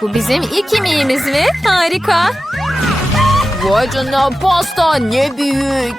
Bu bizim ilk yemeğimiz mi? Harika. Vay canına pasta ne büyük.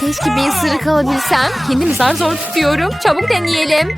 Keşke bir ısırık alabilsem. Kendimi zar zor tutuyorum. Çabuk deneyelim.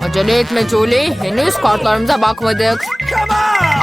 Acele etme Julie. Henüz kartlarımıza bakmadık.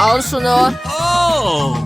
Al şunu.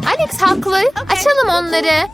Alex haklı. Açalım onları.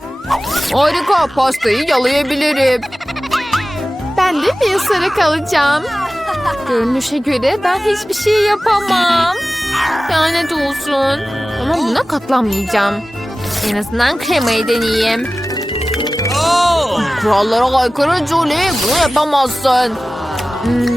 Harika. Pastayı yalayabilirim. Ben de bir ısırık alacağım. Görünüşe göre ben hiçbir şey yapamam. Lanet olsun. Ama buna katlanmayacağım. En azından kremayı deneyeyim. Kurallara aykırı Julie. Bunu yapamazsın.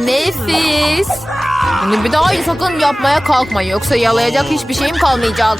Nefis. Bunu bir daha sakın yapmaya kalkma. Yoksa yalayacak hiçbir şeyim kalmayacak.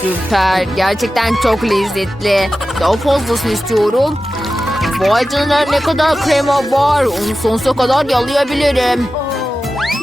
Süper. Gerçekten çok lezzetli. Daha fazlasını istiyorum. Vay canına ne kadar krema var. Onu sonsuza kadar yalayabilirim.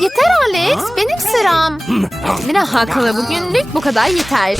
Yeter Alex. Benim sıram. Mina haklı. Bugünlük bu kadar yeter.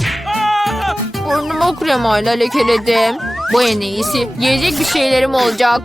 Burnumu kremayla lekeledim. Bu en iyisi. Yiyecek bir şeylerim olacak.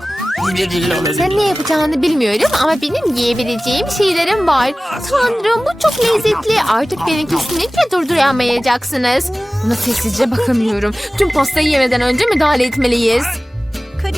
Sen ne yapacağını bilmiyorum ama benim yiyebileceğim şeylerim var. Tanrım bu çok lezzetli. Artık beni kesinlikle durduramayacaksınız. Buna sessizce bakamıyorum. Tüm pastayı yemeden önce müdahale etmeliyiz.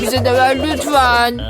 Bize de ver lütfen.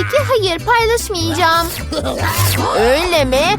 Tabii ki hayır paylaşmayacağım. Öyle mi?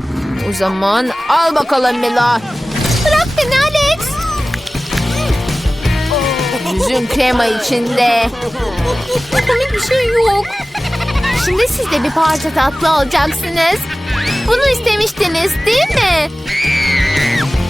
O zaman al bakalım Mila. Bırak beni Alex. Yüzün krema içinde. Komik bir şey yok. Şimdi siz de bir parça tatlı alacaksınız. Bunu istemiştiniz değil mi?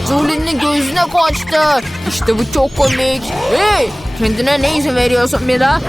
Julie'nin gözüne kaçtı. İşte bu çok komik. Hey, kendine ne izin veriyorsun Mila?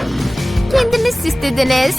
Kendiniz istediniz.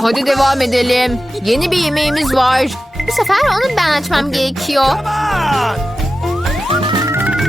Hadi devam edelim. Yeni bir yemeğimiz var. Bu sefer onu ben açmam gerekiyor.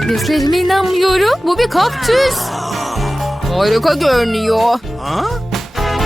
Gözlerime inanmıyorum. Bu bir kaktüs. Harika görünüyor.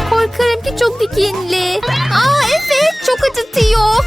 Korkarım ki çok dikenli. Aa evet çok acıtıyor.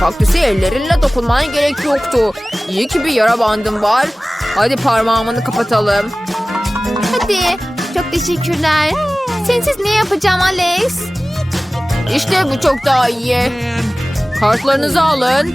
Kaktüse ellerinle dokunmana gerek yoktu. İyi ki bir yara bandım var. Hadi parmağımını kapatalım. Hadi. Çok teşekkürler. Sensiz ne yapacağım Alex? İşte bu çok daha iyi. Kartlarınızı alın.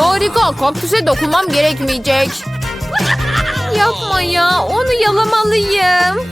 Harika. Kaktüse dokunmam gerekmeyecek. Yapma ya. Onu yalamalıyım.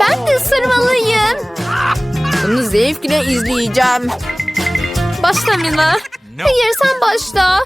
Ben de ısırmalıyım. Bunu zevkle izleyeceğim. Başla Mina. Hayır sen başla.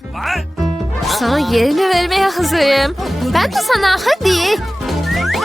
Sana yerini vermeye hazırım. Ben de sana hadi.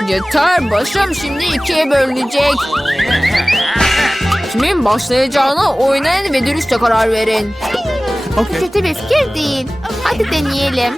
Yeter başım şimdi ikiye bölünecek. Kimin başlayacağına oynayın ve dürüstçe karar verin. O kötü bir fikir değil. Hadi deneyelim.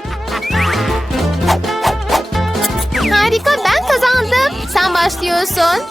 Harika ben kazandım. Sen başlıyorsun.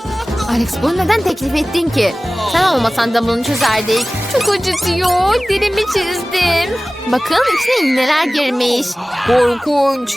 Alex bunu neden teklif ettin ki? Sen olmasan da bunu çözerdik. Çok acıtıyor. Dilimi çizdim. Bakın içine iğneler girmiş. Korkunç.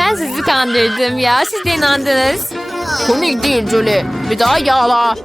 Ben sizi kandırdım ya. Siz de inandınız. Komik değil Julie. Bir daha yağla.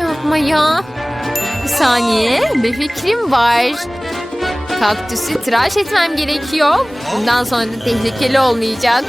Yapma ya. Bir saniye. Bir fikrim var. Kaktüsü tıraş etmem gerekiyor. Bundan sonra da tehlikeli olmayacak.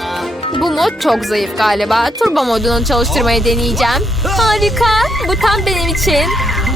Bu mod çok zayıf galiba. Turbo modunu çalıştırmayı deneyeceğim. Harika. Bu tam benim için.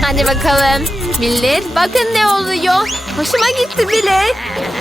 Hadi bakalım. Millet bakın ne oluyor. Hoşuma gitti bile.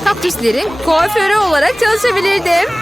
Kaktüslerin kuaförü olarak çalışabilirdim.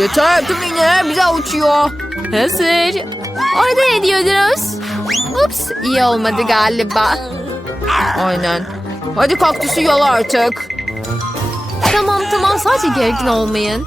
Yeter tüm iğneler bize uçuyor. Hazır. Orada ne diyordunuz? Ups iyi olmadı galiba. Aynen. Hadi kaktüsü yala artık. Tamam tamam sadece gergin olmayın.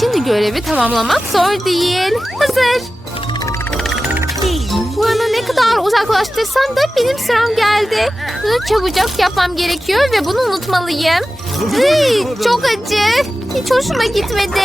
Şimdi görevi tamamlamak zor değil. Hazır. Ne kadar uzaklaştırsam da benim sıram geldi. Bunu çabucak yapmam gerekiyor ve bunu unutmalıyım. Iy, çok acı. Hiç hoşuma gitmedi.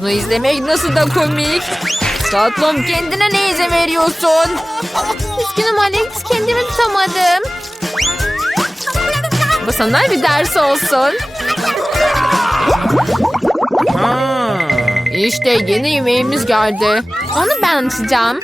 Bunu izlemek nasıl da komik. Tatlım kendine ne izin veriyorsun? Üzgünüm Alex kendimi tutamadım. Bu sana bir ders olsun. İşte yeni yemeğimiz geldi. Onu ben açacağım.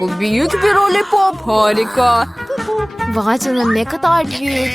Bu büyük bir lollipop. Harika. Vay canına ne kadar büyük.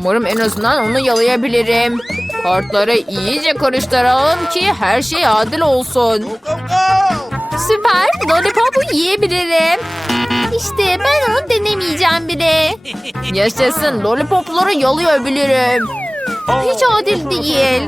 Umarım en azından onu yalayabilirim. Kartları iyice karıştıralım ki her şey adil olsun. Süper. Lollipop'u yiyebilirim. İşte ben onu denemeyeceğim bile. Yaşasın. Lollipopları yalayabilirim. Hiç adil değil.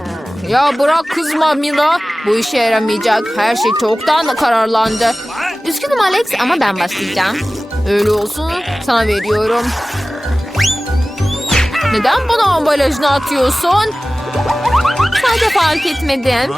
Ya bırak kızma Mila. Bu işe yaramayacak. Her şey çoktan da kararlandı. Üzgünüm Alex ama ben başlayacağım. Öyle olsun. Sana veriyorum. Neden bana ambalajını atıyorsun? Sadece fark etmedim.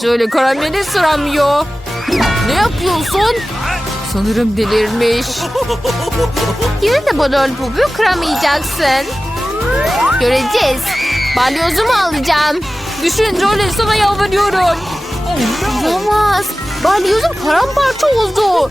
Şöyle karameli sıramıyor. Ne yapıyorsun? Sanırım delirmiş. Yine de bu lollipopu kıramayacaksın. Göreceğiz. Balyozumu alacağım. Düşün Jolie sana yalvarıyorum. Olamaz. Balyozum paramparça oldu.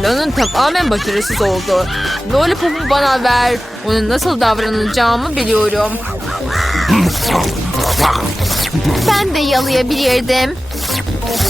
Planın tamamen başarısız oldu. Lollipop'u bana ver. Onun nasıl davranacağımı biliyorum. Ben de yalayabilirdim.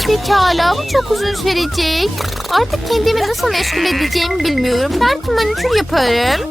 Pekala bu çok uzun sürecek. Artık kendimi nasıl meşgul edeceğimi bilmiyorum. Belki manikür yaparım.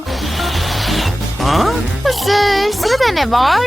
Hazır. Sırada ne var?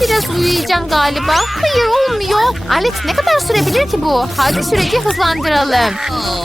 Biraz uyuyacağım galiba. Hayır olmuyor. Alex ne kadar sürebilir ki bu? Hadi süreci hızlandıralım.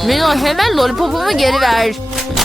Mino hemen lollipopumu geri ver.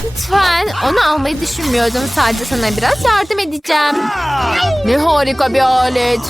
Lütfen. Onu almayı düşünmüyordum. Sadece sana biraz yardım edeceğim. Ne harika bir alet.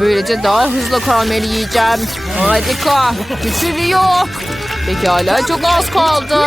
Böylece daha hızlı karamel yiyeceğim. Harika. Küçülüyor. Pekala çok az kaldı.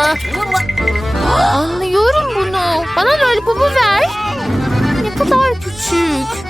Anlıyorum bunu. Bana lollipopu ver. Ne kadar küçük.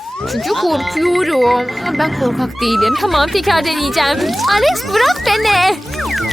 Çünkü korkuyorum. Ben korkak değilim. Tamam tekrar deneyeceğim. Alex bırak beni.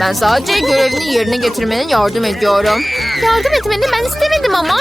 Ben sadece görevini yerine getirmene yardım ediyorum. Yardım etmeni ben istemedim ama.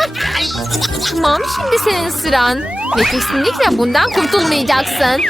Tamam şimdi senin sıran. Ve kesinlikle bundan kurtulmayacaksın.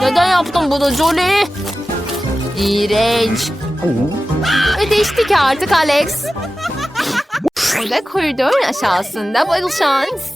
Neden yaptın bunu Jolie? İğrenç. Ödeştik artık Alex. Orada koridorun aşağısında bol şans.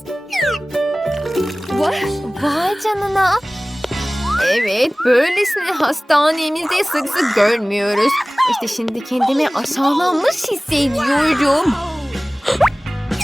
Vay canına. Evet, böylesini hastanemizde sık sık görmüyoruz. İşte şimdi kendimi aşağılanmış hissediyorum.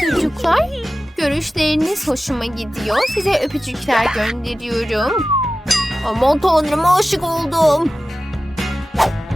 Çocuklar, görüşleriniz hoşuma gidiyor. Size öpücükler gönderiyorum. Aman tanrım aşık oldum.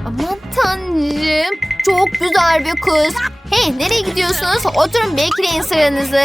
Aman tanrım. Çok güzel bir kız. Hey nereye gidiyorsunuz? Oturun bekleyin sıranızı.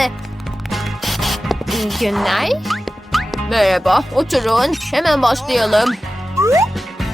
İyi günler. Merhaba oturun. Hemen başlayalım.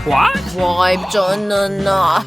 What? Vay canına.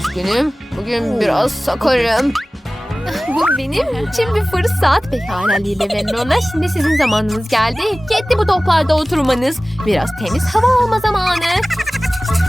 Üzgünüm. Bugün biraz sakarım. Bu benim için bir fırsat. Pekala Lili ve Lola. Şimdi sizin zamanınız geldi. Yetti bu toplarda oturmanız. Biraz temiz hava alma zamanı.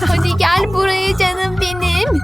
Hadi gel buraya canım benim.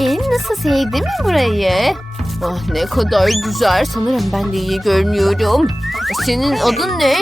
En nasıl sevdin mi burayı? Ah ne kadar güzel. Sanırım ben de iyi görünüyorum. Senin adın ne?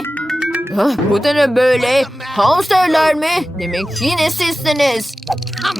Ah, bu da ne böyle? Hamsterler mi? Demek yine sizsiniz.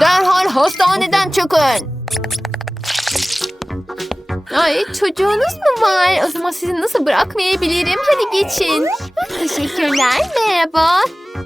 Derhal hastaneden çıkın. Ay çocuğunuz mu var? O zaman sizi nasıl bırakmayabilirim? Hadi geçin. Teşekkürler. Merhaba.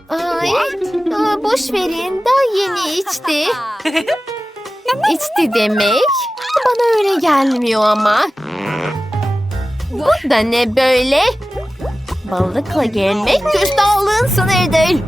Ay, aa, boş verin. Daha yeni içti. İçti demek. Bana öyle gelmiyor ama. Bu da ne böyle? Balıkla gelmek küstahlığın sınırdır.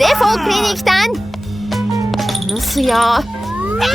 Defol klinikten. Nasıl ya?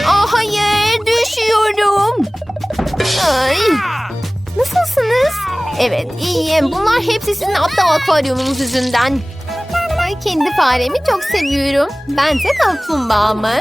Ah hayır düşüyorum. Ay. Nasılsınız? Evet iyiyim. Bunlar hepsi sizin aptal akvaryumunuz yüzünden. Ay kendi faremi çok seviyorum. Bense kaplumbağamı.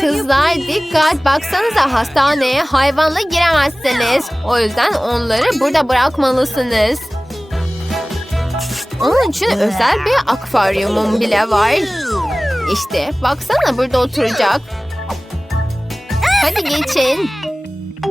Kızlar dikkat baksanıza hastaneye hayvanla giremezsiniz. O yüzden onları burada bırakmalısınız. Onun için özel bir akvaryumum bile var. İşte baksana burada oturacak. Hadi geçin.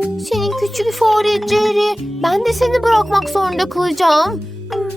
Senin küçük fare Jerry. Ben de seni bırakmak zorunda kalacağım.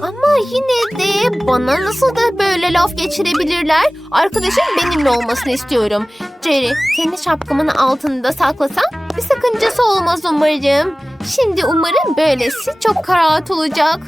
Ama yine de bana nasıl da böyle laf geçirebilirler? Arkadaşım benimle olmasını istiyorum. Jerry, seni şapkamın altında saklasam bir sakıncası olmaz umarım. Şimdi umarım böylesi çok rahat olacak.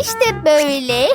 İşte böyle.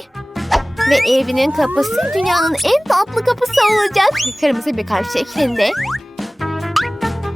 Ve evinin kapısı dünyanın en tatlı kapısı olacak. Kırmızı bir kalp şeklinde.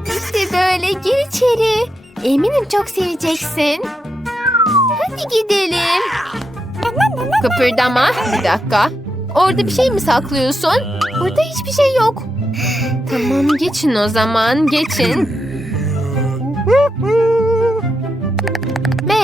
İşte böyle gir içeri. Eminim çok seveceksin. Hadi gidelim. Kıpırdama. Bir dakika. Orada bir şey mi saklıyorsun? Burada hiçbir şey yok. Tamam geçin o zaman. Geçin.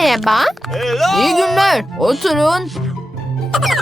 Merhaba. İyi günler. Oturun.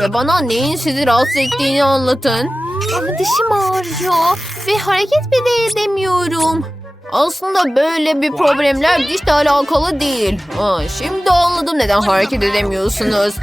Ve bana neyin sizi rahatsız ettiğini anlatın. Ama dişim ağrıyor ve hareket bile edemiyorum. Aslında böyle bir problemler dişle alakalı değil. Aa, şimdi anladım neden hareket edemiyorsunuz.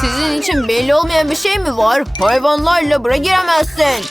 Sizin için belli olmayan bir şey mi var? Hayvanlarla buraya giremezsin.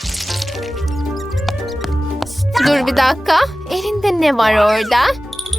Dur bir dakika. Elinde ne var orada?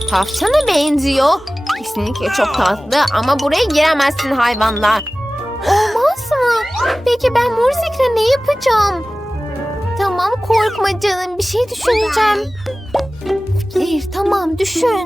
Tavşana benziyor. Kesinlikle çok tatlı ama buraya giremezsin hayvanla. Olmaz mı? Peki ben Mursik'le ne yapacağım? Tamam korkma canım bir şey düşüneceğim. Fikir tamam düşün.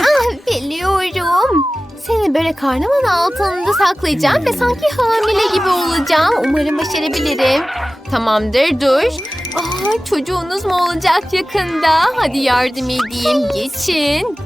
Ah biliyorum. Seni böyle karnımın altında saklayacağım ve sanki hamile gibi olacağım. Umarım başarabilirim. Tamamdır dur. Aa, çocuğunuz mu olacak yakında? Hadi yardım edeyim. Geçin.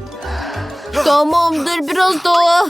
Tamamdır biraz daha.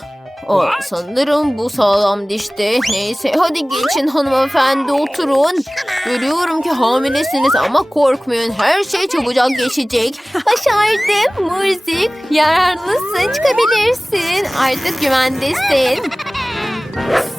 Aa, sanırım bu sağlam dişti. Neyse hadi geçin hanımefendi oturun. Görüyorum ki hamilesiniz ama korkmayın. Her şey çabucak geçecek. Başardım Murzik. Yararlısın çıkabilirsin. Artık güvendesin.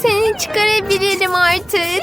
Seni çıkarabilirim artık.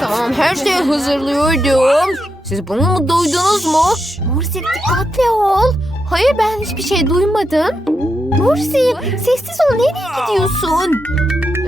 Tamam her şeyi hazırlıyorum. Siz bunu mu duydunuz mu? Murzik dikkatli ol. Hayır ben hiçbir şey duymadım. Mursi sessiz ol nereye gidiyorsun?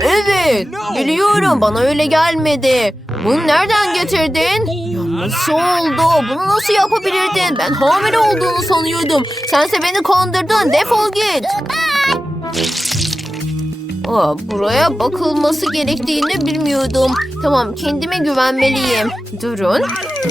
Evet biliyorum bana öyle gelmedi. Bunu nereden getirdin? Nasıl oldu? Bunu nasıl yapabilirdin? Ben hamile olduğunu sanıyordum. Sense beni kandırdın. Defol git. Aa, buraya bakılması gerektiğini bilmiyordum. Tamam kendime güvenmeliyim. Durun.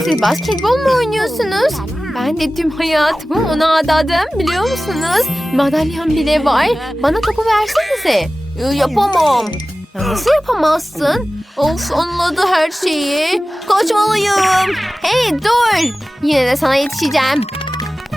Siz basketbol mu oynuyorsunuz? Ben de tüm hayatımı ona adadım biliyor musunuz? Madalyam bile var. Bana topu versenize. Ee, Yapamam. Ya Nasıl yapamazsın? Of anladı her şeyi. Kaçmalıyım. Hey dur. Yine de sana yetişeceğim.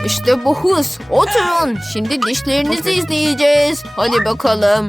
İşte bu hız. Oturun. Şimdi dişlerinizi izleyeceğiz. Hadi bakalım.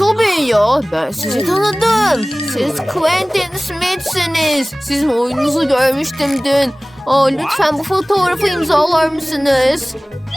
Tabii ya. Ben sizi tanıdım. Siz Quentin Smith'siniz. Sizin oyununuzu görmüştüm dün. Aa, lütfen bu fotoğrafı imzalar mısınız?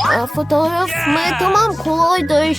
Aa, fotoğraf mı? Tamam kolaydır.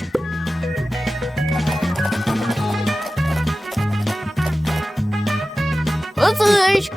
Hazır.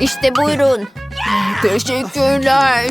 İşte buyurun. Teşekkürler.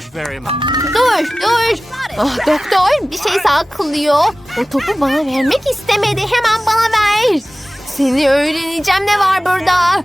Dur dur. Ah doktor bir şey saklıyor. O topu bana vermek istemedi. Hemen bana ver. Seni öğreneceğim ne var burada.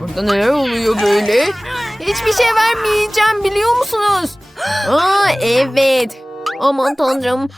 Burada neler oluyor böyle? Hiçbir şey vermeyeceğim biliyor musunuz? Aa evet. Aman tanrım.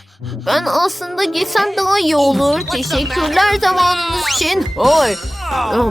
Ben aslında gitsem daha iyi olur. Teşekkürler zamanınız için. Oy.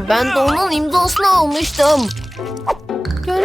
Ben de onun imzasını almıştım.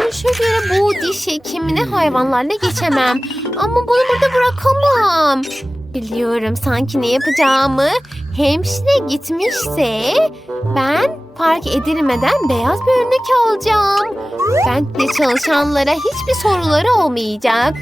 Görünüşe göre bu diş hekimine hayvanlarla geçemem. Ama bunu burada bırakamam. Biliyorum sanki ne yapacağımı. Hemşire gitmişse ben park edilmeden beyaz bir önlük alacağım. Bende çalışanlara hiçbir soruları olmayacak.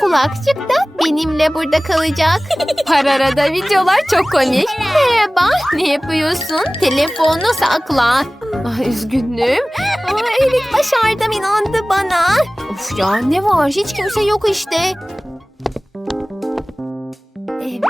Kulakçık da benimle burada kalacak. Pararada videolar çok komik. Merhaba, ne yapıyorsun? Telefonu sakla. Ah, üzgünüm. Aa, evet başardım inandı bana. Of ya ne var hiç kimse yok işte.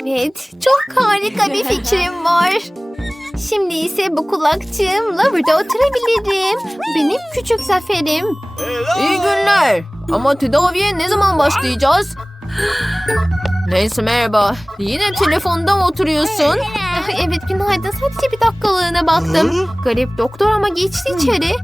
Evet çok harika bir fikrim var. Şimdi ise bu kulakçığımla burada oturabilirim. Benim küçük zaferim. İyi günler. Ama tedaviye ne zaman başlayacağız? Neyse merhaba. Yine telefonda mı oturuyorsun? Ah, Evet günaydın sadece bir dakikalığına baktım. Garip doktor ama geçti içeri.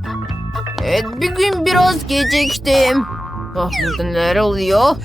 Evet bir gün biraz geciktim. Ah burada neler oluyor?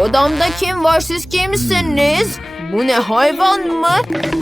Odamda kim var siz kimsiniz? Bu ne hayvan mı?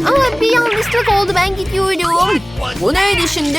Aa, bir yanlışlık oldu ben gidiyorum. Bu neydi şimdi?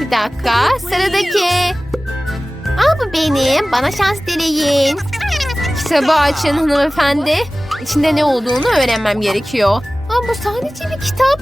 Bir dakika sıradaki. Aa bu benim bana şans dileyin. Kitabı açın hanımefendi. İçinde ne olduğunu öğrenmem gerekiyor. Aa bu sadece bir kitap.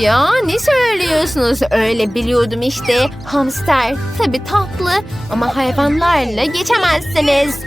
Ya ne söylüyorsunuz? Öyle biliyordum işte. Hamster tabii tatlı ama hayvanlarla geçemezsiniz.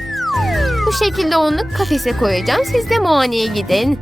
Bu şekilde onu kafese koyacağım. Siz de muayeneye gidin.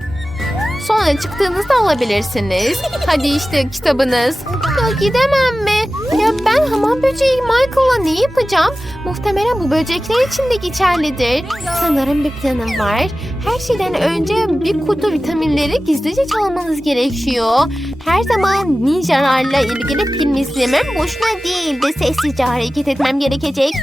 Sonra çıktığınızda alabilirsiniz. Hadi işte kitabınız. Ya gidemem mi? Ya ben hamam böceği Michael'la ne yapacağım? Muhtemelen bu böcekler için de geçerlidir. Sanırım bir planım var. Her şeyden önce bir kutu vitaminleri gizlice çalmanız gerekiyor. Her zaman ninjalarla ilgili film izlemem boşuna değil de sessizce hareket etmem gerekecek.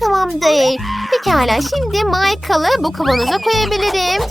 Tamamdır. Pekala şimdi Michael'ı bu kavanoza koyabilirim.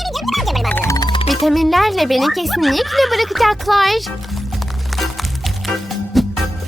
Vitaminlerle beni kesinlikle bırakacaklar.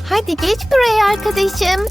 Hadi geç buraya arkadaşım.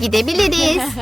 Gidebiliriz.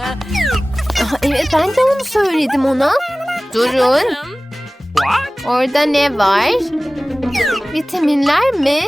Ah, evet ben de onu söyledim ona. Durun. Orada ne var? Vitaminler mi?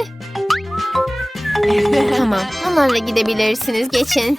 tamam onlarla gidebilirsiniz geçin.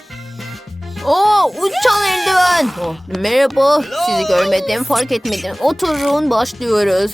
Oo uçan eldiven. Oh, merhaba. Sizi görmedim fark etmedim. Oturun başlıyoruz.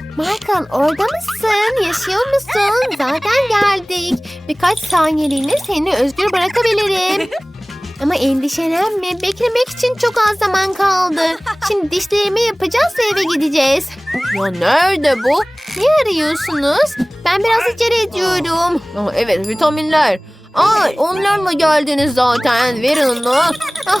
Michael orada mısın? Yaşıyor musun? Zaten geldik. Birkaç saniyeliğine seni özgür bırakabilirim. Ama endişelenme. Beklemek için çok az zaman kaldı. Şimdi dişlerimi yapacağız ve eve gideceğiz. Ya nerede bu? Ne arıyorsunuz? Ben biraz acele ediyorum. Aa, evet vitaminler. Aa onlarla geldiniz zaten. Verin onu. Ah,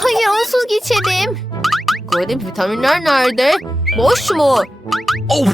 hayır onsuz geçelim. Garip vitaminler nerede? Boş mu? Oh,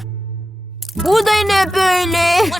Bu da ne böyle?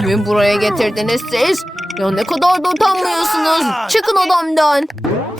Kimi buraya getirdiniz siz? Ya ne kadar da utanmıyorsunuz. Çıkın odamdan.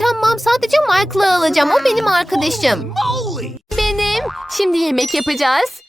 Tamam sadece Michael'ı alacağım. O benim arkadaşım. Moly! Benim. Şimdi yemek yapacağız.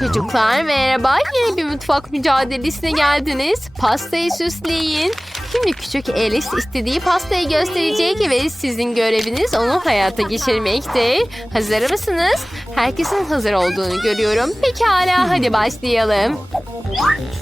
Çocuklar merhaba. Yeni bir mutfak mücadelesine geldiniz. Pastayı süsleyin. Şimdi küçük Alice istediği pastayı gösterecek ve sizin göreviniz onu hayata geçirmektir. Hazır mısınız? Herkesin hazır olduğunu görüyorum. Pekala hadi başlayalım.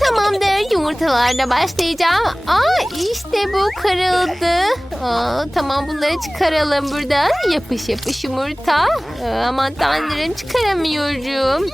Tamamdır yumurtalarla başlayacağım. Aa işte bu kırıldı. Aa, tamam bunları çıkaralım buradan. Yapış yapış yumurta. Aa, aman tanrım çıkaramıyorum.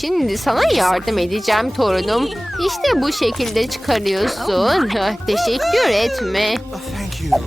Şimdi sana yardım edeceğim torunum. İşte bu şekilde çıkarıyorsun. Teşekkür etme. Thank you.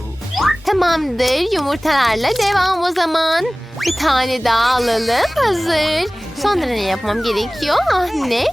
Tamamdır yumurtalarla devam o zaman. Bir tane daha alalım. Hazır. Sonra ne yapmam gerekiyor? Ah ne?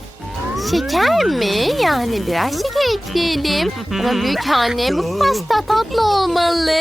Şeker mi? Yani biraz şeker ekleyelim. Ama büyük anne bu pasta tatlı olmalı.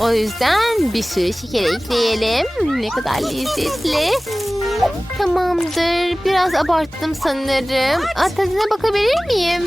O yüzden bir sürü şeker ekleyelim. Ne kadar lezzetli. Tamamdır. Biraz abarttım sanırım. Aa, tadına bakabilir miyim?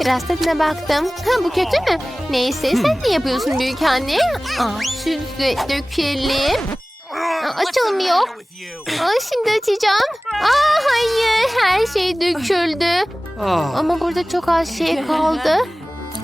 Biraz tadına baktım. Ha bu kötü mü? Neyse sen ne yapıyorsun büyük anne? Aa, süt dö- dökelim. Aa, açılmıyor. Aa, şimdi açacağım. Aa hayır her şey döküldü. Oh. Ama burada çok az şey kaldı.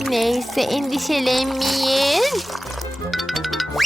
Neyse endişelenmeyin.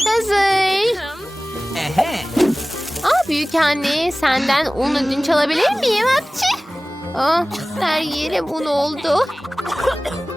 Hazır. Aa büyük anne senden un ödünç alabilir miyim hapçı? Aa her yerim un oldu.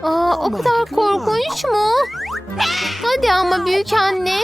Aa o kadar korkunç mu? Hadi ama büyük anne.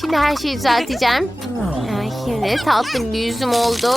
Şimdi her şeyi düzelteceğim. Aa, şimdi tatlı bir yüzüm oldu.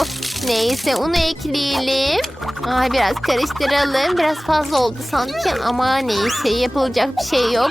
Neyse unu ekleyelim. Ay biraz karıştıralım. Biraz fazla oldu sanki ama neyse yapılacak bir şey yok.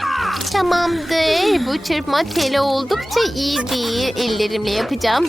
Tamamdır. Bu çırpma teli oldukça iyi değil. Ellerimle yapacağım.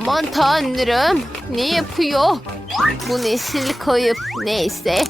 Aman tanrım. Ne yapıyor? Bu nesil kayıp. Neyse.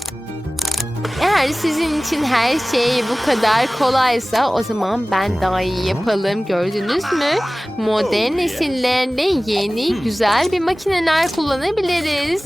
Eğer sizin için her şey bu kadar kolaysa o zaman ben daha iyi yapalım. Gördünüz mü? Modern nesillerle yeni güzel bir makineler kullanabiliriz.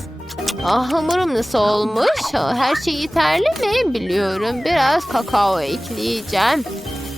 Ah hamurum nasıl olmuş? Her şey yeterli mi? Biliyorum. Biraz kakao ekleyeceğim.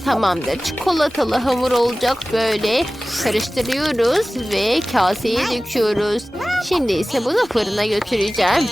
Tamamdır. Çikolatalı hamur olacak böyle. Karıştırıyoruz ve kaseye döküyoruz. Şimdi ise bunu fırına götüreceğim.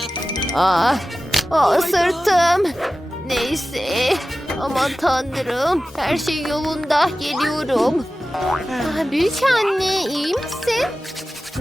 Ah, ah sırtım. Neyse. Aman tanrım. Her şey yolunda. Geliyorum. Ah, büyük anne iyi misin?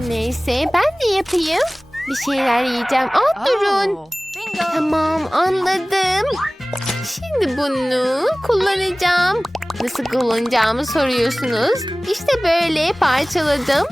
Neyse ben de yapayım. Bir şeyler yiyeceğim. Aa durun. Tamam anladım. Şimdi bunu kullanacağım. Nasıl kullanacağımı soruyorsunuz. İşte böyle parçaladım.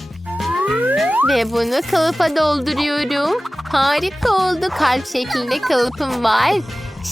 Ve bunu kalıpa dolduruyorum. Harika oldu. Kalp şeklinde kalıpım var.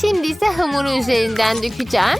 Şimdi ise hamuru üzerinden dökeceğim.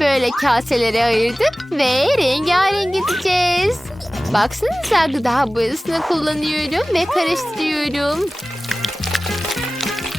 Böyle kaselere ayırdık ve rengarenk edeceğiz. Baksanıza gıda boyasını kullanıyorum ve karıştırıyorum.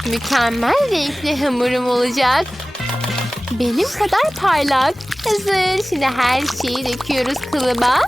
Mükemmel renkli hamurum olacak. Benim kadar parlak. Hazır. Şimdi her şeyi döküyoruz kılıba.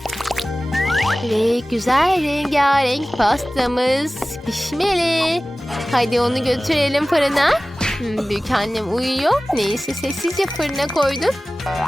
Ve güzel rengarenk pastamız pişmeli. Hadi onu götürelim fırına. Hmm, büyük annem uyuyor. Neyse sessizce fırına koyduk.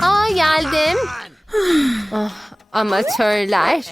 Aa geldim. Ah, amatörler.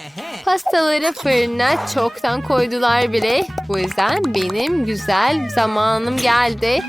Pastaları fırına çoktan koydular bile. Bu yüzden benim güzel zamanım geldi.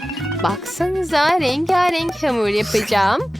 Baksanıza rengarenk hamur yapacağım.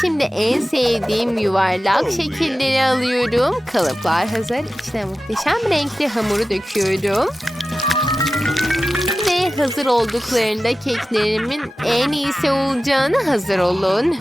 Şimdi en sevdiğim yuvarlak şekilleri alıyorum. Kalıplar hazır. İçine muhteşem renkli hamuru döküyorum. Ve hazır olduklarında keklerimin en iyisi olacağını hazır olun.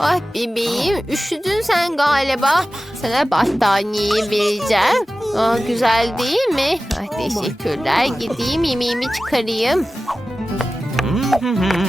Ay bebeğim üşüdün sen galiba. Sana battaniyeyi vereceğim. Aa, güzel değil mi? Ay teşekkürler. Gideyim yemeğimi çıkarayım.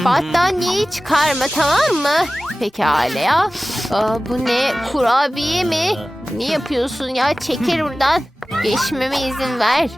Battaniyeyi çıkarma tamam mı? Pekala ya. Aa, bu ne? Kurabiye mi? Ne yapıyorsun ya? Çekil buradan. Geçmeme izin ver.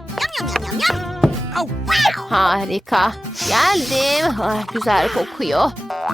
Harika. Geldim. Ah, güzel kokuyor.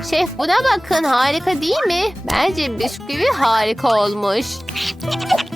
Şef buna bakın harika değil mi? Bence bisküvi harika olmuş.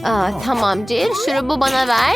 Aa, tamam Jill şurubu bana ver.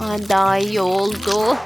Aa, daha iyi oldu.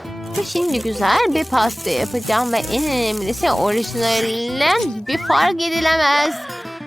Şimdi güzel bir pasta yapacağım ve en önemlisi orijinalinden bir fark edilemez.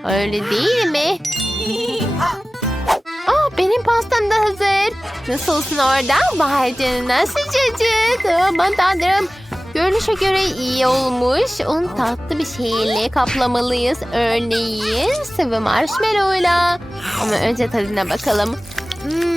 Öyle değil mi? Aa, benim pastam da hazır. Nasılsın orada? Vay canına sıcacık. Aman tanrım. Görünüşe göre iyi olmuş. Onu tatlı bir şeyle kaplamalıyız. Örneğin sıvı marshmallow'la. Ama önce tadına bakalım. Hmm.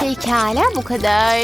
Pekala bu kadar.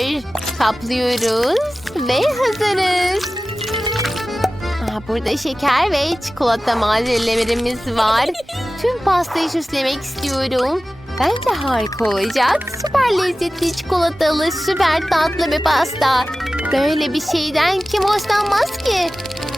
Kaplıyoruz ve hazırız. Aa, burada şeker ve çikolata malzemelerimiz var. Tüm pastayı süslemek istiyorum. Bence harika olacak. Süper lezzetli çikolatalı, süper tatlı bir pasta. Böyle bir şeyden kim hoşlanmaz ki?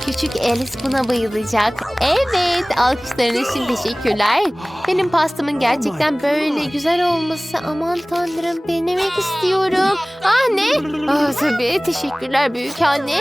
Küçük Alice buna bayılacak. Evet, alkışlarınız için teşekkürler. Benim pastamın gerçekten böyle güzel olması aman tanrım denemek istiyorum. Ah ne? Ah tabii teşekkürler büyük anne.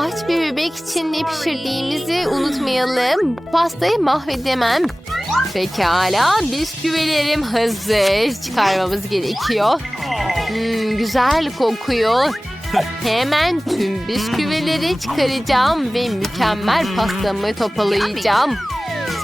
Aç bir bebek için ne pişirdiğimizi unutmayalım. Pastayı mahvedemem. Pekala bisküvilerim hazır. Çıkarmamız gerekiyor. Hmm, güzel kokuyor. Hemen tüm bisküvileri çıkaracağım ve mükemmel pastamı toparlayacağım.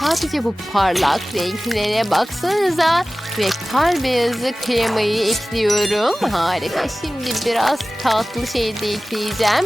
Sadece bu parlak renklere baksanıza ve kar beyazı kremayı ekliyorum. Harika. Şimdi biraz tatlı şey de ekleyeceğim.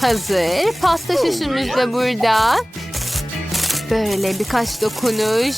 Hazır. Pasta süsümüz de burada. Böyle birkaç dokunuş.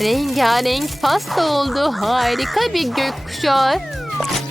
Rengarenk pasta oldu. Harika bir gökkuşağı.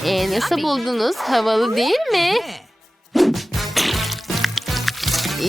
E nasıl buldunuz? Havalı değil mi?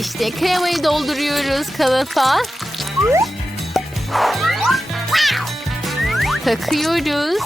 İşte kremayı dolduruyoruz kalıpa. Takıyoruz.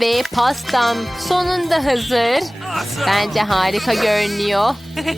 Ve pastam sonunda hazır. Bence harika görünüyor.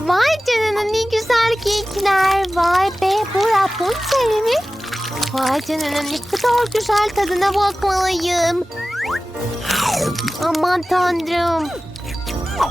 Vay canına ne güzel kekler. Vay be bu Rapunzel mi? Vay canına ne kadar güzel tadına bakmalıyım. Aman tanrım.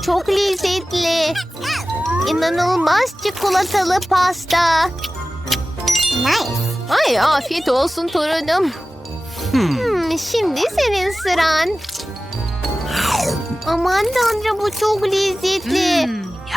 Çok lezzetli. İnanılmaz çikolatalı pasta. Ay afiyet olsun torunum. Hmm, şimdi senin sıran. Aman tanrım bu çok lezzetli.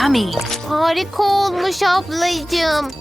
Yummy. Harika olmuş ablacığım.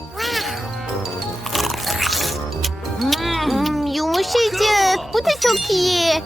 Yumuşacık. Bu da çok iyi.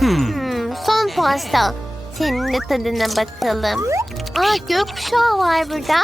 Hmm, son pasta. Senin de tadına bakalım. Aa gökkuşağı var burada.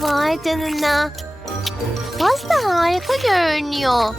Vay canına. Pasta harika görünüyor.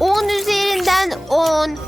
On üzerinden on.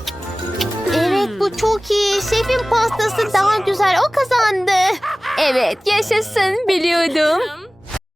Evet bu çok iyi. Şefin pastası daha güzel. O kazandı. Evet yaşasın biliyordum.